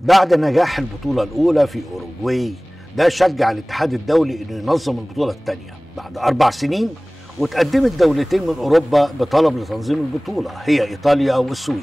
بعد نجاح البطولة الأولى في أوروجواي ده شجع الاتحاد الدولي إنه ينظم البطولة الثانية بعد أربع سنين وتقدمت دولتين من أوروبا بطلب لتنظيم البطولة هي إيطاليا والسويد.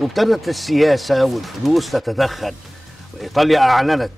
وابتدت السياسة والفلوس تتدخل وإيطاليا أعلنت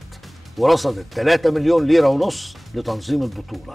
ورصدت 3 مليون ليرة ونص لتنظيم البطولة.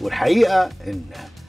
والحقيقة إن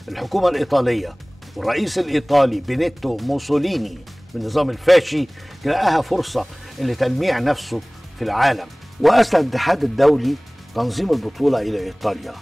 الحكومة الإيطالية والرئيس الإيطالي بينيتو موسوليني بالنظام الفاشي لقاها فرصة لتلميع نفسه في العالم. وأسلم الاتحاد الدولي تنظيم البطولة إلى إيطاليا.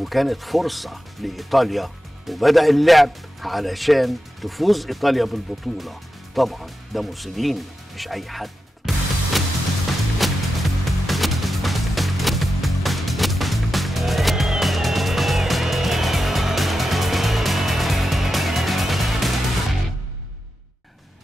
وكانت فرصة لإيطاليا وبدأ اللعب علشان تفوز إيطاليا بالبطولة. طبعا ده موسوليني مش أي حد.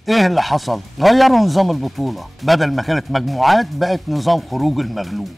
إيه اللي حصل؟ غيروا نظام البطولة. بدل ما كانت مجموعات بقت نظام خروج المغلوب.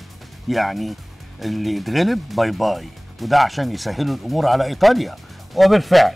يعني اللي يتغلب bye bye. وده عشان يسهلوا الأمور على إيطاليا. وبالفعل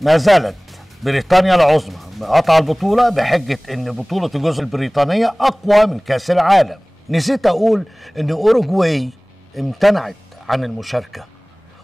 ما زالت بريطانيا العظمى مقاطعة البطولة بحجة إن بطولة الجزر البريطانية أقوى من كأس العالم. نسيت أقول إن اوروجواي امتنعت عن المشاركة.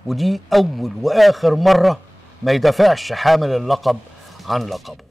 ودي أول وآخر مرة ما يدافعش حامل اللقب عن لقبه.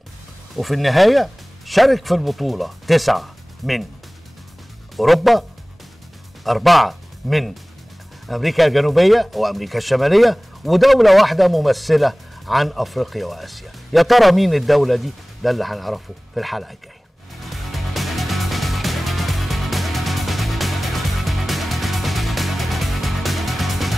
وفي النهاية شارك في البطولة تسعة من أوروبا أربعة من أمريكا الجنوبية وأمريكا الشمالية ودولة واحدة ممثلة عن أفريقيا وآسيا. يا ترى مين الدولة دي؟ ده اللي هنعرفه في الحلقة الجاية.